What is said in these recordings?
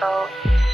So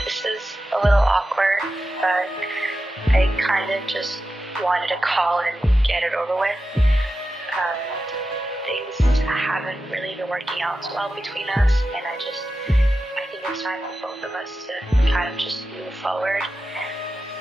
this is a little awkward, but I kind of just wanted to call and get it over with. Um, things haven't really been working out so well between us, and I just I think it's time for both of us to kind of just move forward.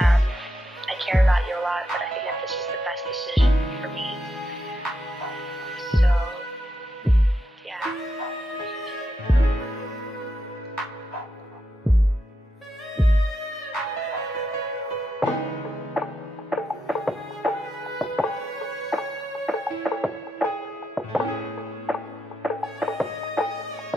Um, I care about you a lot, but I think that this is the best decision